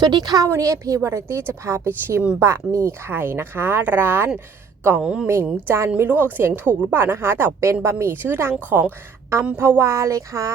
สวัสดีค่ะ วันนี้เอพีวาไรตี้จะพาไปชิมบะหมี่ไข่นะคะ ร้านก๋องเหม่งจันไม่รู้ออกเสียงถูกหรือเปล่านะคะ แต่เป็นบะหมี่ชื่อดังของอัมพวาเลยค่ะ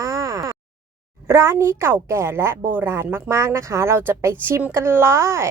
ร้านนี้เก่าแก่และโบราณมากๆนะคะ เราจะไปชิมกันเลย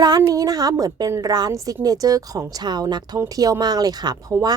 ร้านนี้นะคะเหมือนเป็นร้านซิกเนเจอร์ของชาวนักท่องเที่ยวมากเลยค่ะ เพราะว่า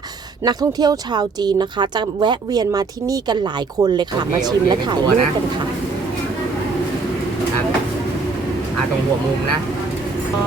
นักท่องเที่ยวชาวจีนนะคะ จะแวะเวียนมาที่นี่กันหลายคนเลยค่ะ มาชิมและถ่ายรูปกันค่ะ อ่าตรงหัวมุมนะก็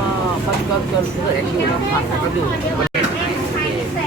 ก็ก็ก็เพื่อจะอยู่ฝั่งแล้วก็ดูมันเป็นไงโอเค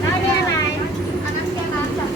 แล้วนี่อะไรอันนั้นแกงจับ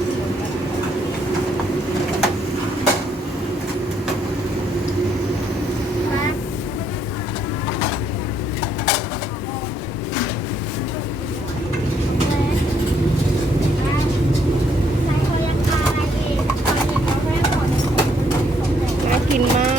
น่ากินมา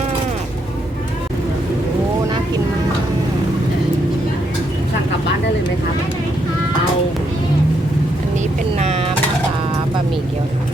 ก โอ้ น่ากินมาก สั่งกลับบ้านได้เลยไหมครับ เอา อันนี้เป็นน้ำนะคะบะหมี่เกี๊ยวค่ะ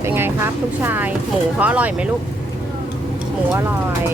เป็นไง ครับลูกชาย หมูเขาอร่อยไหมลูก หมูอร่อย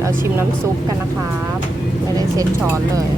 เราชิมน้ำซุปกันนะครับ ไม่ได้เซ็ตช้อนเลย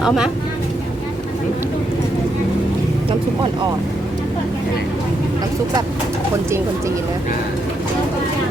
เอาไหมน้ำซุปอ่อนๆ ซุปแบบคนจีนคนจีนนะอ่า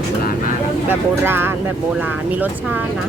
โบราณมากแบบโบราณแบบโบราณมีรสชาตินะ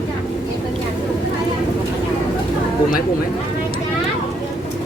ปรุงไหมปรุงไหม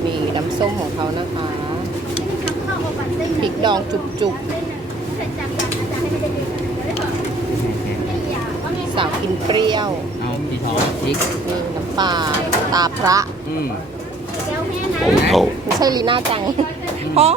มีน้ำส้มของเขานะคะพริกดองจุกๆสาวกินเปรี้ยว เอากี่ช้อนพริกนี่น้ำปลาตาพระ อืมไม่ใช่ลีน่าจังอ๋อ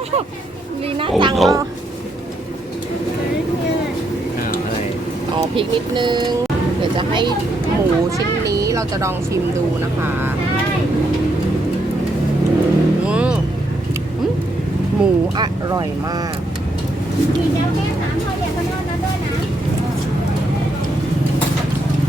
ลีน่าจังก็อ่าอะไรอ๋อพริกนิดนึง เดี๋ยวจะให้หมูชิ้นนี้เราจะลองชิมดูนะคะ อืมอืมหมูอร่อยมาก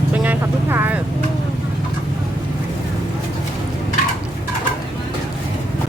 เป็นไงครับทุกท่าน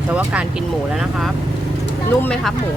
แต่ว่าการกินหมูแล้วนะครับ นุ่มไหมครับหมู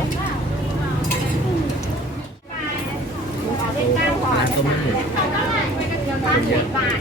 ร้านต้มหมู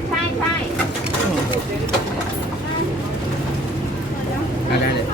ใช่ใช่อะได้เลย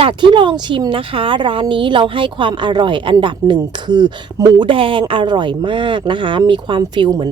จากที่ลองชิมนะคะ ร้านนี้เราให้ความอร่อยอันดับหนึ่งคือ หมูแดงอร่อยมากนะคะ มีความฟิลเหมือน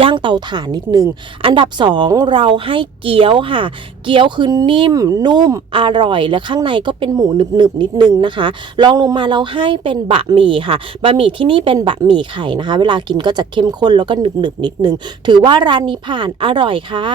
ย่างเตาถ่านนิดนึง อันดับสองเราให้เกี๊ยวค่ะ เกี๊ยวคือนิ่ม นุ่มอร่อย และข้างในก็เป็นหมูหนึบๆนิดนึงนะคะลองลงมาเราให้เป็นบะหมี่ค่ะบะหมี่ที่นี่เป็นบะหมี่ไข่นะคะ เวลากินก็จะเข้มข้นแล้วก็หนึบๆนิดนึง ถือว่าร้านนี้ผ่านอร่อยค่ะ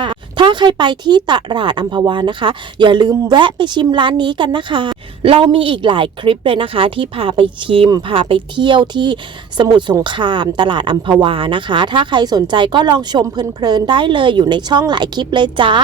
ถ้าใครไปที่ตลาดอัมพวานะคะ อย่าลืมแวะไปชิมร้านนี้กันนะคะ เรามีอีกหลายคลิปเลยนะคะ ที่พาไปชิม พาไปเที่ยวที่สมุทรสงครามตลาดอัมพวานะคะ ถ้าใครสนใจก็ลองชมเพลินๆได้เลยอยู่ในช่องหลายคลิปเลยจ้า